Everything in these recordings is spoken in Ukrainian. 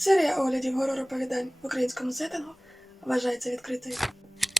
Серія оглядів горор-оповідань в українському сеттингу вважається відкритою.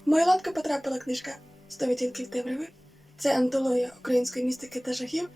В мої лапки потрапила книжка «100 відтінків темряви. Це антологія української містики та жахів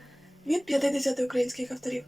від 50 українських авторів,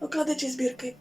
укладачі збірки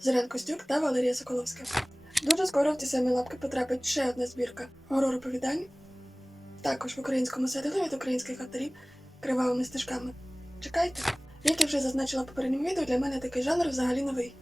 Зорян Костюк та Валерія Соколовська. Дуже скоро в ці самі лапки потрапить ще одна збірка горор-оповідань, також в українському сеттингу від українських авторів кривавими стежками. Чекайте! Як я вже зазначила попередньому відео, для мене такий жанр взагалі новий.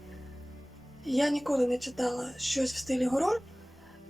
Я ніколи не читала щось в стилі горор.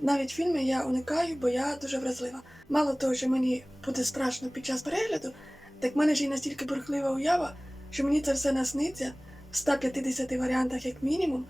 Навіть фільми я уникаю, бо я дуже вразлива. Мало того, що мені буде страшно під час перегляду, так в мене ж і настільки бурхлива уява, що мені це все насниться в 150 варіантах як мінімум,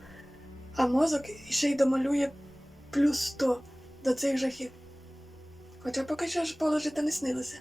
а мозок ще й домалює плюс 100 до цих жахів. Хоча поки що ж положити не снилося.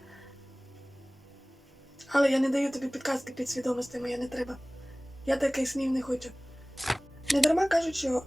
Але я не даю тобі підказки під свідомості моя не треба. Я таких снів не хочу. Недарма кажуть, що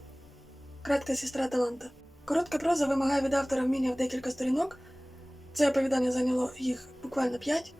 кратка сестра таланта. Коротка проза вимагає від автора вміння в декілька сторінок. Це оповідання зайняло їх буквально п'ять.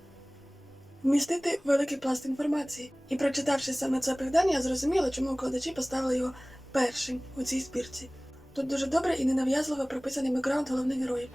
Вмістити великий пласт інформації. І прочитавши саме це оповідання, я зрозуміла, чому укладачі поставили його першим у цій збірці. Тут дуже добре і ненав'язливо прописаний бекграунд головних героїв.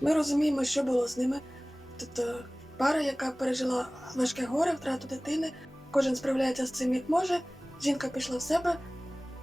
Ми розуміємо, що було з ними. Тобто пара, яка пережила важке горе, втрату дитини, кожен справляється з цим як може. Жінка пішла в себе,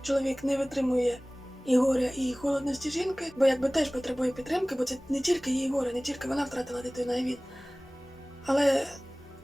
чоловік не витримує і горя, і холодності жінки, бо якби теж потребує підтримки, бо це не тільки її горе, не тільки вона втратила дитину, а він. Але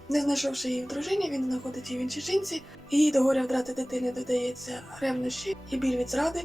не знайшовши її в дружині, він знаходить її в іншій жінці, і до горя втрати дитини додається ревнощі і біль від зради.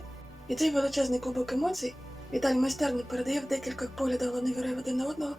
І цей величезний клубок емоцій Віталій майстерно передає в декількох поглядах головних героїв один на одного,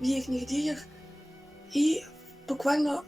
в їхніх діях і буквально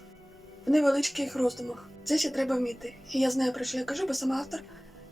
в невеличких роздумах. Це ще треба вміти. І я знаю, про що я кажу, бо сам автор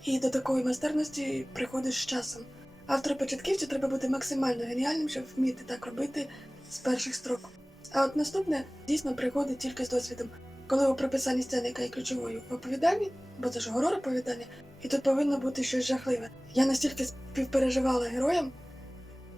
і до такої майстерності приходиш з часом. Автору початківцю треба бути максимально геніальним, щоб вміти так робити з перших строк. А от наступне дійсно приходить тільки з досвідом. Коли у прописанні сцени, яка є ключовою в оповіданні, бо це ж горор оповідання, і тут повинно бути щось жахливе. Я настільки співпереживала героям,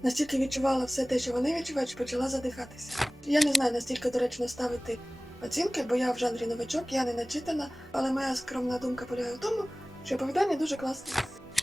настільки відчувала все те, що вони відчувають, що почала задихатися. Я не знаю, настільки доречно ставити оцінки, бо я в жанрі новачок, я не начитана, але моя скромна думка полягає в тому, що оповідання дуже класне.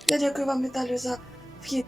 Я дякую вам, Віталію, за вхід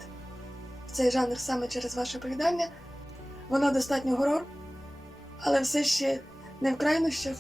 в цей жанр саме через ваше оповідання. Воно достатньо горор, але все ще не в крайнощах,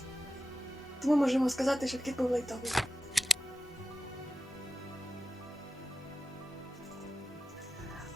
тому можемо сказати, що вхід був лайтовий.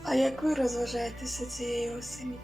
А як ви розважаєтеся цієї осені?